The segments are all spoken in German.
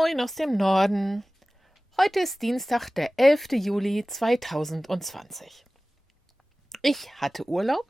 Moin aus dem Norden. Heute ist Dienstag, der 11. Juli 2020. Ich hatte Urlaub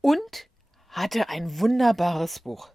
und hatte ein wunderbares Buch.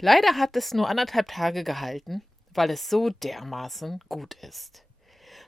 Leider hat es nur anderthalb Tage gehalten, weil es so dermaßen gut ist.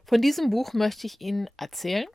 Von diesem Buch möchte ich Ihnen erzählen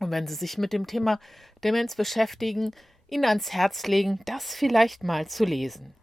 und wenn Sie sich mit dem Thema Demenz beschäftigen, Ihnen ans Herz legen, das vielleicht mal zu lesen.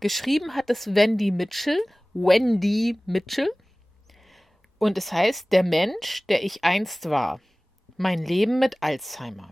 Geschrieben hat es Wendy Mitchell, Wendy Mitchell. Und es heißt Der Mensch, der ich einst war. Mein Leben mit Alzheimer.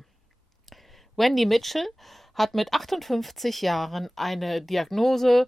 Wendy Mitchell hat mit 58 Jahren eine Diagnose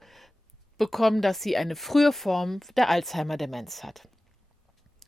bekommen, dass sie eine frühe Form der Alzheimer-Demenz hat.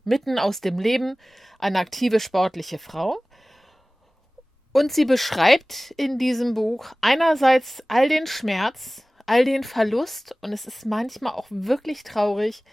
Mitten aus dem Leben eine aktive sportliche Frau. Und sie beschreibt in diesem Buch einerseits all den Schmerz, all den Verlust und es ist manchmal auch wirklich traurig.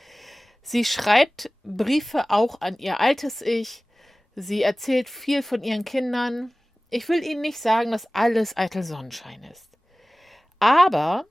Sie schreibt Briefe auch an ihr altes Ich. Sie erzählt viel von ihren Kindern. Ich will Ihnen nicht sagen, dass alles eitel Sonnenschein ist. Aber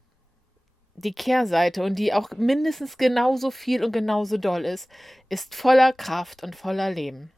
die Kehrseite und die auch mindestens genauso viel und genauso doll ist, ist voller Kraft und voller Leben.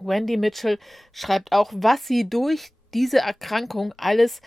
Wendy Mitchell schreibt auch, was sie durch diese Erkrankung alles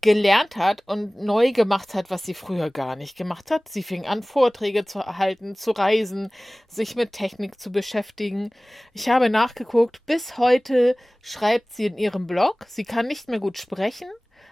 gelernt hat und neu gemacht hat, was sie früher gar nicht gemacht hat. Sie fing an, Vorträge zu erhalten, zu reisen, sich mit Technik zu beschäftigen. Ich habe nachgeguckt, bis heute schreibt sie in ihrem Blog. Sie kann nicht mehr gut sprechen,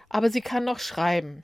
aber sie kann noch schreiben.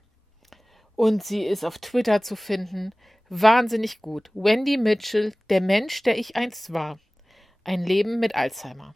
Und sie ist auf Twitter zu finden. Wahnsinnig gut. Wendy Mitchell, der Mensch, der ich einst war. Ein Leben mit Alzheimer.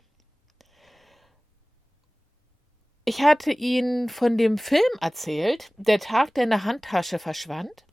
Ich hatte Ihnen von dem Film erzählt, Der Tag, der in der Handtasche verschwand.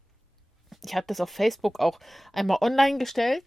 Ich habe das auf Facebook auch einmal online gestellt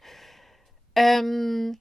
ähm,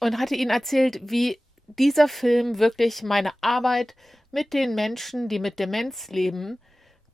und hatte Ihnen erzählt, wie dieser Film wirklich meine Arbeit mit den Menschen, die mit Demenz leben,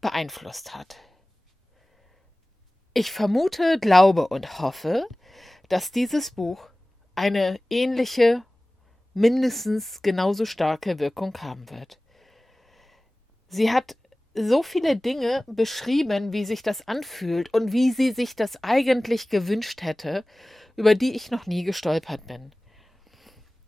beeinflusst hat. Ich vermute, glaube und hoffe, dass dieses Buch eine ähnliche, mindestens genauso starke Wirkung haben wird. Sie hat so viele Dinge beschrieben, wie sich das anfühlt und wie sie sich das eigentlich gewünscht hätte, über die ich noch nie gestolpert bin.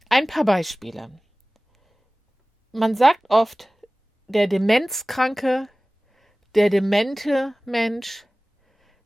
Ein paar Beispiele. Man sagt oft, der Demenzkranke, der demente Mensch,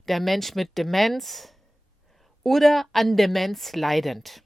der Mensch mit Demenz oder an Demenz leidend.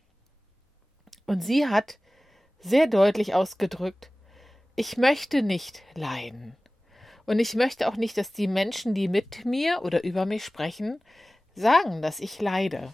Und sie hat sehr deutlich ausgedrückt, ich möchte nicht leiden. Und ich möchte auch nicht, dass die Menschen, die mit mir oder über mich sprechen, sagen, dass ich leide.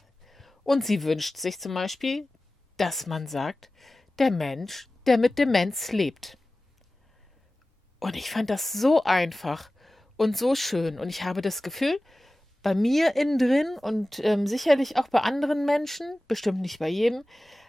Und sie wünscht sich zum Beispiel, dass man sagt, der Mensch, der mit Demenz lebt. Und ich fand das so einfach und so schön. Und ich habe das Gefühl, bei mir innen drin und ähm, sicherlich auch bei anderen Menschen, bestimmt nicht bei jedem,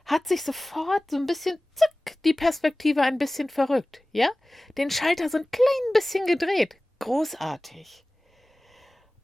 hat sich sofort so ein bisschen, zack, die Perspektive ein bisschen verrückt, ja? Den Schalter so ein klein bisschen gedreht. Großartig.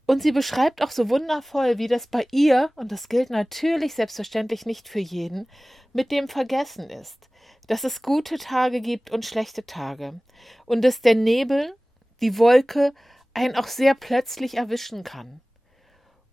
Und sie beschreibt auch so wundervoll, wie das bei ihr, und das gilt natürlich selbstverständlich nicht für jeden, mit dem Vergessen ist, dass es gute Tage gibt und schlechte Tage, und dass der Nebel, die Wolke, einen auch sehr plötzlich erwischen kann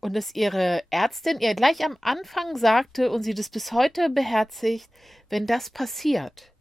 und dass ihre Ärztin ihr gleich am Anfang sagte und sie das bis heute beherzigt, wenn das passiert,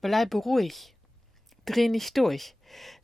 bleibe ruhig, dreh nicht durch.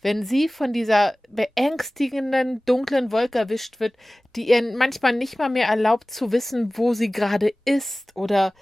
Wenn sie von dieser beängstigenden dunklen Wolke erwischt wird, die ihr manchmal nicht mal mehr erlaubt zu wissen, wo sie gerade ist oder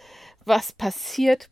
was passiert,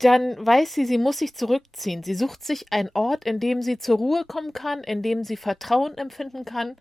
dann weiß sie, sie muss sich zurückziehen. Sie sucht sich einen Ort, in dem sie zur Ruhe kommen kann, in dem sie Vertrauen empfinden kann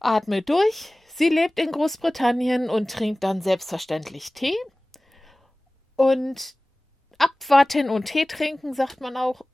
Atme durch. Sie lebt in Großbritannien und trinkt dann selbstverständlich Tee. Und abwarten und Tee trinken, sagt man auch.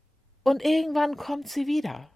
Und irgendwann kommt sie wieder.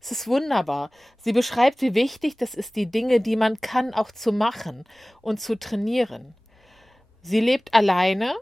Es ist wunderbar. Sie beschreibt, wie wichtig das ist, die Dinge, die man kann, auch zu machen und zu trainieren. Sie lebt alleine,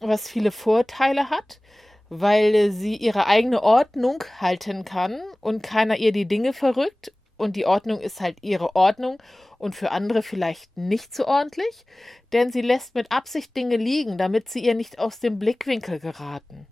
was viele Vorteile hat, weil sie ihre eigene Ordnung halten kann und keiner ihr die Dinge verrückt und die Ordnung ist halt ihre Ordnung und für andere vielleicht nicht so ordentlich, denn sie lässt mit Absicht Dinge liegen, damit sie ihr nicht aus dem Blickwinkel geraten.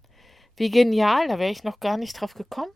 Wie genial, da wäre ich noch gar nicht drauf gekommen.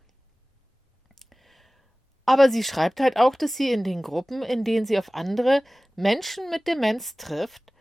Aber sie schreibt halt auch, dass sie in den Gruppen, in denen sie auf andere Menschen mit Demenz trifft,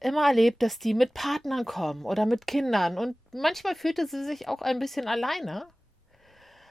immer erlebt, dass die mit Partnern kommen oder mit Kindern. Und manchmal fühlte sie sich auch ein bisschen alleine.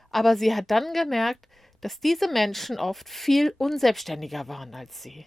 Aber sie hat dann gemerkt, dass diese Menschen oft viel unselbstständiger waren als sie,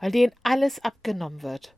weil denen alles abgenommen wird.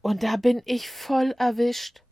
Und da bin ich voll erwischt.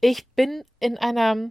Ich bin in einer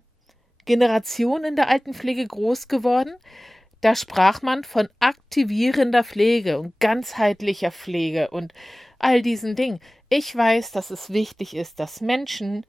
Generation in der Altenpflege groß geworden, da sprach man von aktivierender Pflege und ganzheitlicher Pflege und all diesen Dingen. Ich weiß, dass es wichtig ist, dass Menschen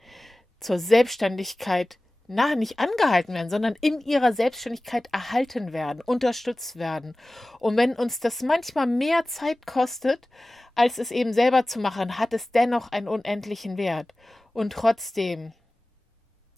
zur Selbstständigkeit na, nicht angehalten werden, sondern in ihrer Selbstständigkeit erhalten werden, unterstützt werden. Und wenn uns das manchmal mehr Zeit kostet, als es eben selber zu machen, hat es dennoch einen unendlichen Wert. Und trotzdem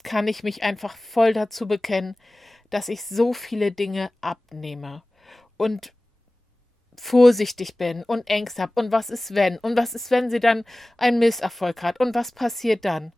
kann ich mich einfach voll dazu bekennen, dass ich so viele Dinge abnehme und vorsichtig bin und Ängste habe und was ist wenn und was ist wenn sie dann einen Misserfolg hat und was passiert dann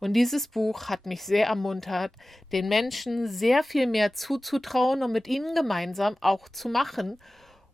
und dieses Buch hat mich sehr ermuntert, den Menschen sehr viel mehr zuzutrauen und mit ihnen gemeinsam auch zu machen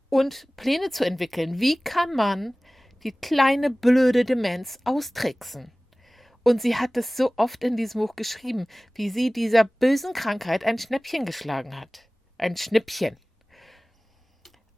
und Pläne zu entwickeln. Wie kann man die kleine blöde Demenz austricksen? Und sie hat es so oft in diesem Buch geschrieben, wie sie dieser bösen Krankheit ein Schnäppchen geschlagen hat. Ein Schnippchen.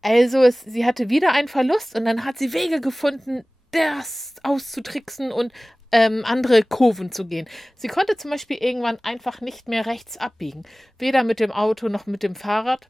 Also es, sie hatte wieder einen Verlust und dann hat sie Wege gefunden, das auszutricksen und ähm, andere Kurven zu gehen. Sie konnte zum Beispiel irgendwann einfach nicht mehr rechts abbiegen, weder mit dem Auto noch mit dem Fahrrad.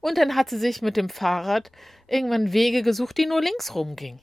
Und dann hat sie sich mit dem Fahrrad irgendwann Wege gesucht, die nur links rumgingen.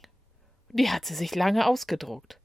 Die hat sie sich lange ausgedruckt.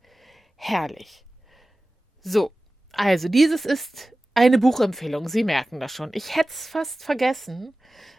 Herrlich. So, also dieses ist eine Buchempfehlung. Sie merken das schon. Ich hätte es fast vergessen.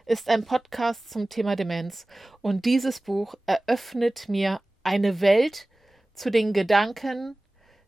Ist ein Podcast zum Thema Demenz. Und dieses Buch eröffnet mir eine Welt, zu den Gedanken,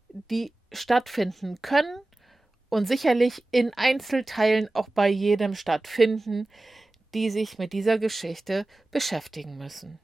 die stattfinden können und sicherlich in Einzelteilen auch bei jedem stattfinden, die sich mit dieser Geschichte beschäftigen müssen.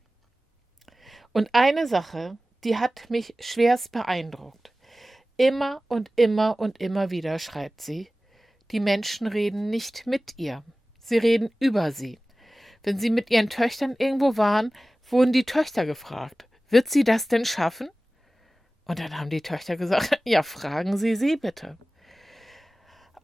Und eine Sache, die hat mich schwerst beeindruckt. Immer und immer und immer wieder schreibt sie, die Menschen reden nicht mit ihr, sie reden über sie. Wenn sie mit ihren Töchtern irgendwo waren, wurden die Töchter gefragt, wird sie das denn schaffen? Und dann haben die Töchter gesagt, ja, fragen Sie sie bitte.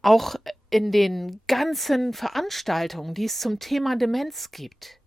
Auch in den ganzen Veranstaltungen, die es zum Thema Demenz gibt,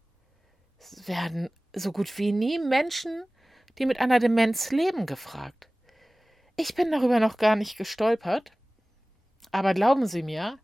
werden so gut wie nie Menschen, die mit einer Demenz leben, gefragt. Ich bin darüber noch gar nicht gestolpert, aber glauben Sie mir,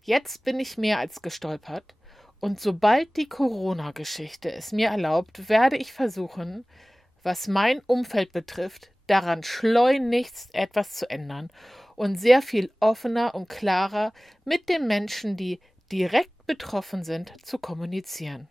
jetzt bin ich mehr als gestolpert, und sobald die Corona-Geschichte es mir erlaubt, werde ich versuchen, was mein Umfeld betrifft, daran schleunigst etwas zu ändern und sehr viel offener und klarer mit den Menschen, die direkt betroffen sind, zu kommunizieren.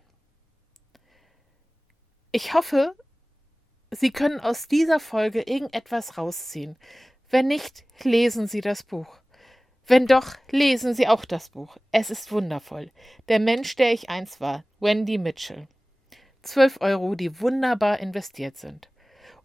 Ich hoffe, Sie können aus dieser Folge irgendetwas rausziehen. Wenn nicht, lesen Sie das Buch. Wenn doch, lesen Sie auch das Buch. Es ist wundervoll. Der Mensch, der ich einst war, Wendy Mitchell. Zwölf Euro, die wunderbar investiert sind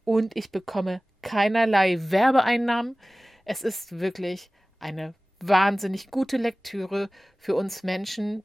und ich bekomme keinerlei Werbeeinnahmen. Es ist wirklich eine wahnsinnig gute Lektüre für uns Menschen,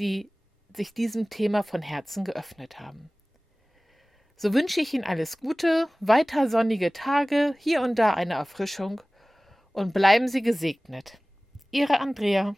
die sich diesem Thema von Herzen geöffnet haben. So wünsche ich Ihnen alles Gute, weiter sonnige Tage, hier und da eine Erfrischung und bleiben Sie gesegnet. Ihre Andrea.